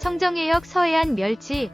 청정해역 서해안 멸치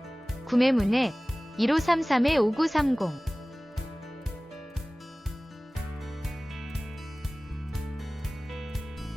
구매문의 1533-5930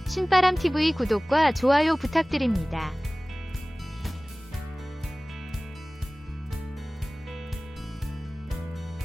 신바람TV 구독과 좋아요 부탁드립니다.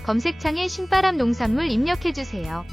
검색창에 신바람 농산물 입력해주세요.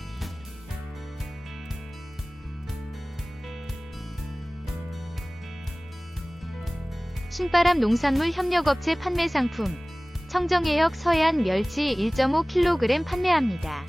신바람 농산물 협력업체 판매 상품 청정해역 서해안 멸치 1.5kg 판매합니다.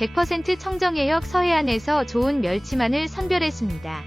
100% 청정해역 서해안에서 좋은 멸치만을 선별했습니다.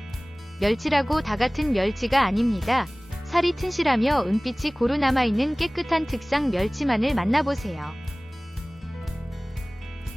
멸치라고 다 같은 멸치가 아닙니다. 살이 튼실하며 은빛이 고루 남아있는 깨끗한 특상 멸치만을 만나보세요.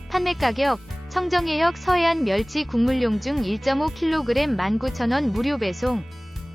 판매 가격 청정해역 서해안 멸치 국물용 중 1.5kg 19,000원 무료 배송.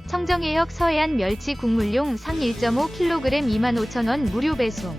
청정해역 서해안 멸치 국물용 상 1.5kg 25,000원 무료 배송.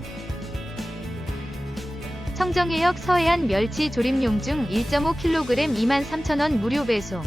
청정해역 서해안 멸치 조림용 중 1.5kg 23,000원 무료 배송.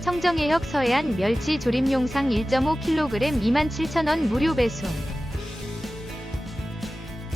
청정해역 서해안 멸치 조림용 상 1.5kg 27,000원 무료 배송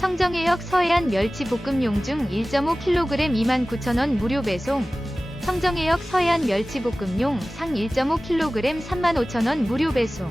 청정해역 서해안 멸치 볶음용 중 1.5kg 29,000원 무료 배송 청정해역 서해안 멸치 볶음용 상 1.5kg 35,000원 무료 배송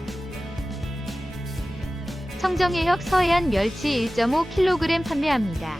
청정해역 서해안 멸치 1.5kg 판매합니다.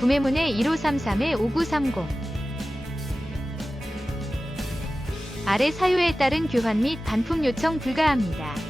구매문의 1533-5930 아래 사유에 따른 교환 및 반품 요청 불가합니다.